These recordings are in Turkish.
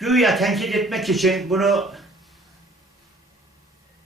Güya tenkit etmek için bunu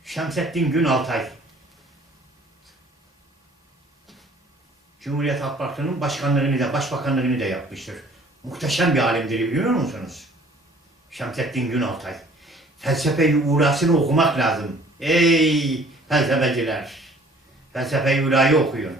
Şemsettin Günaltay Cumhuriyet Halk Partisi'nin başkanlığını da başbakanlığını da yapmıştır. Muhteşem bir alimdir biliyor musunuz? Şemsettin Günaltay. Felsefe-i uğrasını okumak lazım. Ey felsefeciler! Felsefe-i uğrayı okuyun.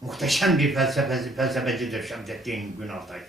Muhteşem bir felsefeci, felsefecidir Şemsettin Günaltay.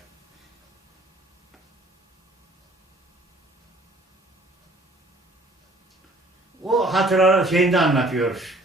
O hatıralar şeyinde anlatıyor.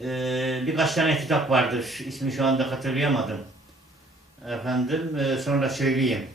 Ee, birkaç tane kitap vardır. İsmi şu anda hatırlayamadım. Efendim e, sonra söyleyeyim.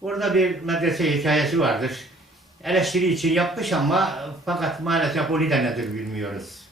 Orada bir medrese hikayesi vardır. Eleştiri için yapmış ama fakat maalesef o nedir bilmiyoruz.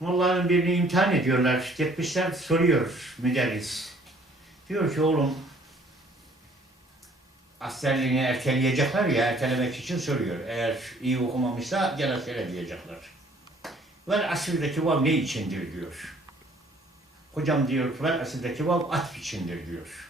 Mollaların birini imtihan ediyorlar. Gitmişler soruyor müderris. Diyor ki oğlum askerliğini erteleyecekler ya ertelemek için soruyor. Eğer iyi okumamışsa gel askere diyecekler. Vel asırdaki vav ne içindir diyor. Hocam diyor vel asırdaki vav atf içindir diyor.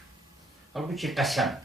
Halbuki kasem.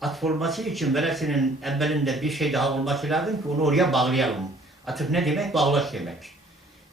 Atf olması için veresinin evvelinde bir şey daha olması lazım ki onu oraya bağlayalım. Atıf ne demek? Bağlaş demek.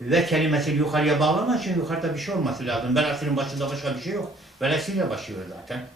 Ve kelimesini yukarıya bağlamak için yukarıda bir şey olması lazım. Veresinin başında başka bir şey yok. Veresiyle başlıyor zaten.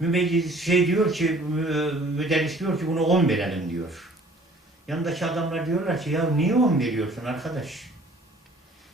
Mümeyyiz şey diyor ki, mü- müderris diyor ki bunu 10 verelim diyor. Yanındaki adamlar diyorlar ki ya niye 10 veriyorsun arkadaş?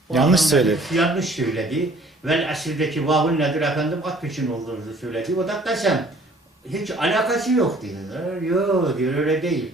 Bu Yanlış söyledi. Yanlış söyledi. Vel asildeki vavun nedir efendim? At için olduğunu söyledi. O da kasem. Hiç alakası yok diyorlar. Yok diyor öyle değil.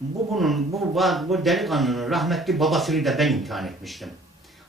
Bu bunun, bu, bu, bu delikanlının rahmetli babasını da ben imtihan etmiştim.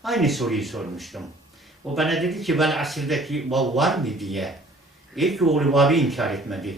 Aynı soruyu sormuştum. O bana dedi ki vel asirdeki vav var mı diye. İlk oğlu vav'ı inkar etmedi.